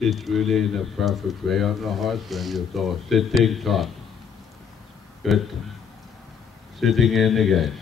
It's really in a perfect way on the horse when you go sitting trot. Good. Sitting in again.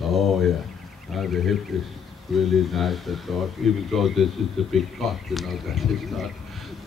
Oh yeah. Now the hip is really nice at all, even though this is a big trot, you know, that is not,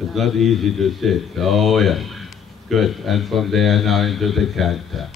it's not easy to sit. Oh yeah. Good. And from there now into the canter.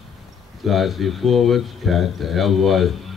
Slightly forwards, canter. Jawohl.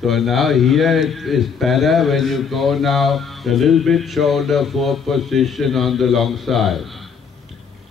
So now here it is better when you go now a little bit shoulder fore position on the long side.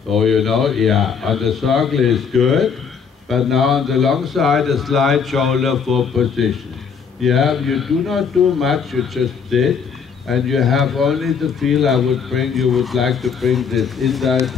So you know, yeah, on the circle is good, but now on the long side a slight shoulder fore position. Yeah, you do not do much, you just sit, and you have only the feel I would bring, you would like to bring this inside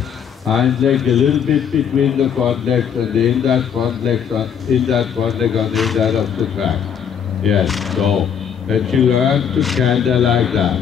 hind leg a little bit between the front legs and the inside front legs uh, on, inside front leg on the inside of the track. Yes, so that she learns to canter like that.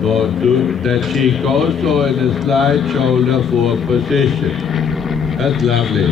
So do, that she goes so in a slight shoulder fore position. That's lovely.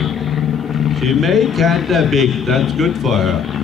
She may canter big, that's good for her.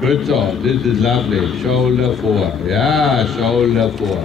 Good so, this is lovely. Shoulder fore. Yeah, shoulder fore.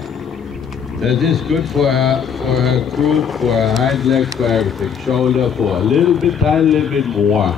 That is good for her, for her croup, for her hind legs, for everything. Shoulder fore. A little bit, tiny little bit more.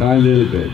Tiny little bit.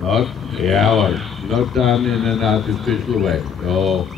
Not, yeah, well, not done in an artificial way. No.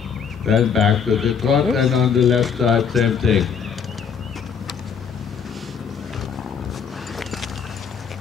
Then back to the trot and on the left side, same thing.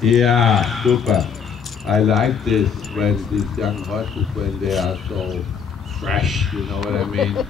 Yeah, super. I like this when these young horses, when they are so fresh, you know what I mean?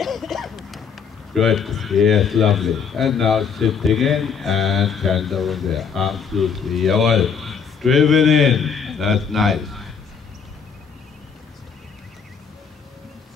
Good, yes, lovely. And now sitting in and hand over there. Absolutely, jawohl. Driven in, that's nice.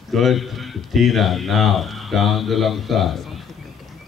Good, Tina, now, down the long side.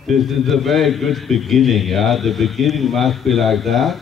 This is a very good beginning, yeah? The beginning must be like that,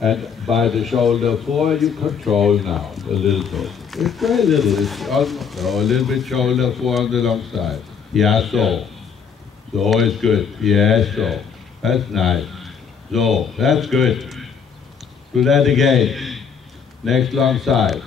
and by the shoulder fore, you control now, a little bit. It's very little, it's almost, oh, a little bit shoulder fore on the long side. Yeah, so. So is good, yes, so. That's nice. So, that's good. Do that again. Next long side.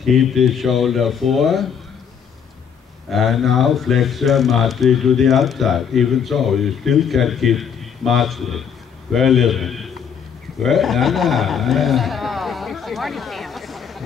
Keep this shoulder forward. And now flexor marchly to the outside. Even so, you still can keep marchly. Very little. Very, no, no, no.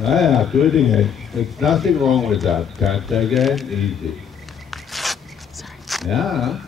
Yeah, do it again. There's nothing wrong with that. Can't again, easy. Sorry. Yeah.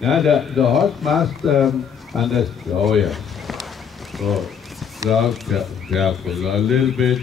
Now the, the horse must um, understand. Oh yeah. So, careful. A little bit.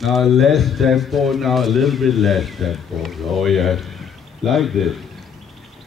Now less tempo. Now a little bit less tempo. Oh yeah. Like this.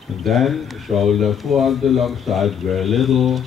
And then shoulder forward on the long side, very little.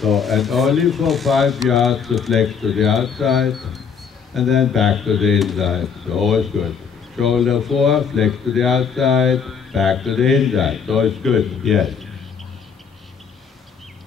So, and only for five yards to flex to the outside, and then back to the inside. So always good. Shoulder forward, flex to the outside, back to the inside. So it's good, yes.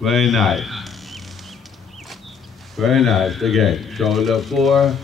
Very nice. Very nice. Again, shoulder fore,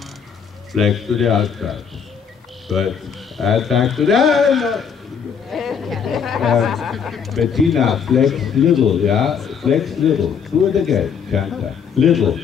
flex to the outside. Good. And back to the... Uh, Bettina, flex little, yeah? Flex little. Do it again, Kanta. Little.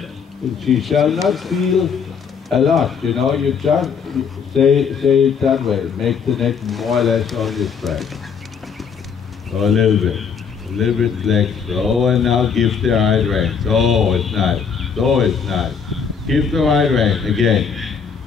She shall not feel a lot, you know, you just say, say it that way. Make the neck more or less on this. So a little bit. Little bit flex. Oh, and now give the right rein. Oh, it's nice. Oh, it's nice. Give the right rein again.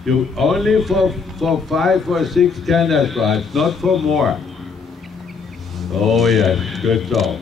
You only for, for five or six canter strides, not for more. Oh yes, good job.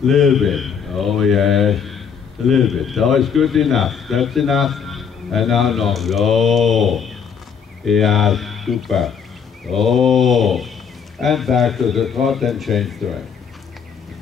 Little bit. Oh yes, a little bit. Oh, it's good enough. That's enough. And now no. Oh, yeah, super. Oh, and back to the trot and change the way.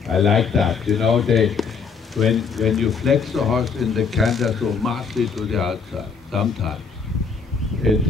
I like that. You know, they when when you flex the horse in the canter so massively to the outside, sometimes it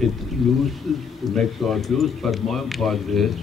it looses, it makes the horse loose, but more important is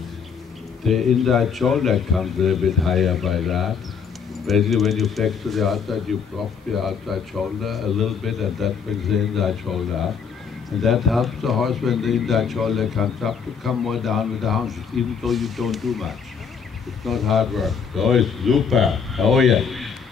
the inside shoulder comes a little bit higher by that. Basically, when you flex to the outside, you block the outside shoulder a little bit, and that brings the inside shoulder up. And that helps the horse when the inside shoulder comes up to come more down with the haunches, even though you don't do much. It's not hard work. Oh, it's super. Oh, yeah.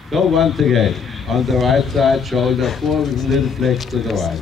So once again, on the right side, shoulder fore with a little flex to the right.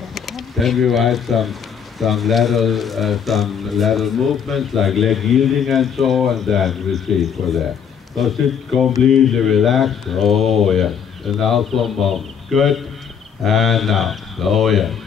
Then we write some some lateral uh, some lateral movements like leg yielding and so, and then we see for that. So sit completely relaxed. Oh yeah. And now for a moment. Good. And now. Oh yes.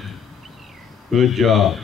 Good job.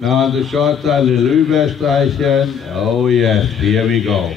Now on the short side, little station. Oh yes, here we go.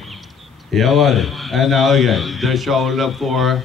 Jawohl. And now again, the shoulder fore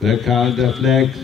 the counter flex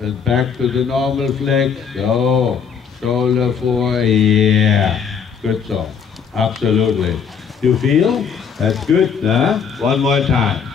and back to the normal flex. So, shoulder fore, yeah. Good so. Absolutely. You feel? That's good, huh? One more time.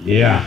Yeah.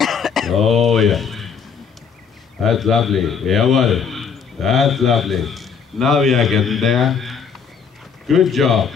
Oh, yeah. That's lovely. Yeah, Jawohl. That's lovely. Now we are getting there. Good job.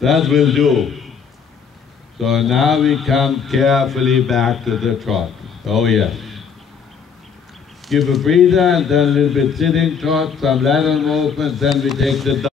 That will do. So now we come carefully back to the trot. Oh yes. Give a breather and then a little bit sitting trot, some lateral movement, then we take the